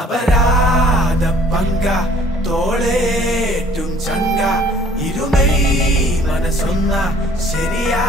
അപരാധ പങ്ക തോളേറ്റും ചങ്ക ഇരുമൈ മനസ്സൊന്ന ശരിയാ.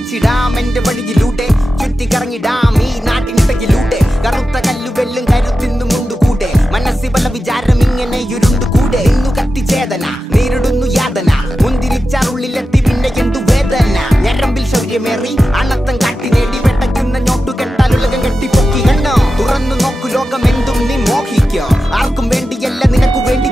സഞ്ചരിച്ചിടാം എന്റെ വഴിയിലൂടെ ചുറ്റിക്കറങ്ങിടാം ഈ നാട്ടിനിടയിലൂടെ കറുത്ത കല്ലു വെല്ലും കരുത്തിന്നു മുണ്ടുകൂടെ. മനസ്സിൽ പല വിചാരം ഇങ്ങനെ ഉരുണ്ടുകൂടെ ഇന്നു കത്തിച്ചേതന നേരിടുന്നു യാതന. മുന്തിരിച്ചാറുള്ളിലെത്തി പിന്നെ എന്തു വേദന? ഞരമ്പിൽ ശൗര്യമേറി അണത്തം കാട്ടി നേടി വെട്ടക്കുന്ന നോട്ടു കെട്ടാൽ ഉലകം കെട്ടിപ്പൊക്കി കണ്ണോ തുറന്നു നോക്കു ലോകം എന്തും നീ മോഹിക്കോ ആർക്കും വേണ്ടിയല്ല നിനക്ക് വേണ്ടി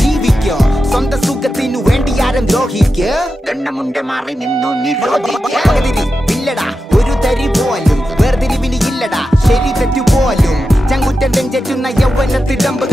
ജീവിക്കോ? സ്വന്തം സുഖത്തിനു വേണ്ടി ആരും ദ്രോഹിക്കോ? ദണ്ണമുണ്ട മാറി നിന്നു നിരോധിക്കതിരി ഇല്ലടാ. ഒരു തരി പോലും വേർതിരിവിന് ഇല്ലടാ ശരി തെറ്റു പോലും ചങ്കുറ്റം തെഞ്ചെറ്റുന്ന യൗവനത്തിടമ്പ്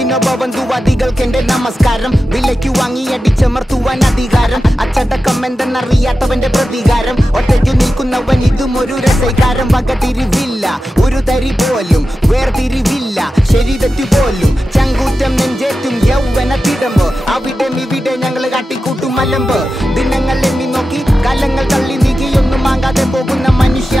വിനോബന്ധു വതികൾക്ക് എന്റെ നമസ്കാരം. വിലയ്ക്ക് വാങ്ങി അടിച്ചമർത്തുവാൻ അധികാരം. അച്ചടക്കം എന്തെന്നറിയാത്തവന്റെ പ്രതികാരം. ഒറ്റയ്ക്ക് നിൽക്കുന്നവൻ ഇതും ഒരു രസൈകാരം. വകതിരിവില്ല ഒരു തരി പോലും വേർതിരിവില്ല. ശരി പോലും ചങ്കൂറ്റം നെഞ്ചേറ്റും യൗവന തിടമ്പ്. അവിടെ ഇവിടെ ഞങ്ങൾ കാട്ടിക്കൂട്ടും മലമ്പ്. ദിനങ്ങൾ എണ്ണി നോക്കി കലങ്ങൾ തള്ളി നീക്കിയൊന്നും വാങ്ങാതെ പോകുന്ന മനുഷ്യ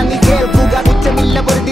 നീ കേൾക്കുക. ഉച്ചമില്ല വെറുതെ